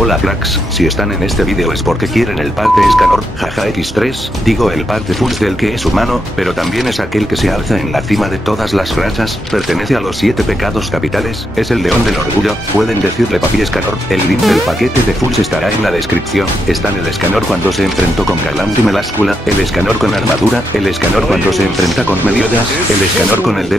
Hola cracks, si están en este vídeo es porque quieren el pack de Escanor, jaja X3, digo el pack de Fulls del que es humano, pero también es aquel que se alza en la cima de todas las razas, pertenece a los siete pecados capitales, es el león del orgullo, pueden decirle papi Escanor, el link del paquete de Fulls estará en la descripción, está en el Escanor cuando se enfrentó con Galant y Meláscula, el Escanor con armadura, el Escanor cuando se enfrenta con Meliodas, el Escanor con el de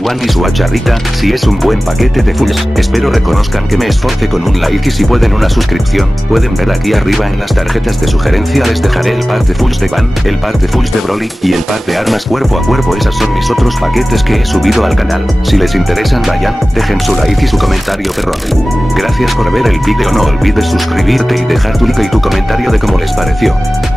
One y su hacharrita, si es un buen paquete de Fulls, espero reconozcan que me esforce con un like y si pueden una suscripción, pueden ver aquí arriba en las tarjetas de sugerencia les dejaré el pack de fulls de Van, el pack de fulls de Broly, y el pack de armas cuerpo a cuerpo esas son mis otros paquetes que he subido al canal, si les interesan vayan, dejen su like y su comentario perrote. Gracias por ver el vídeo no olvides suscribirte y dejar tu like y tu comentario de cómo les pareció.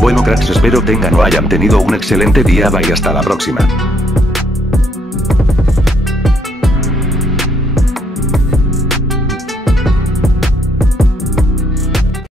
Bueno cracks espero tengan o hayan tenido un excelente día bye hasta la próxima.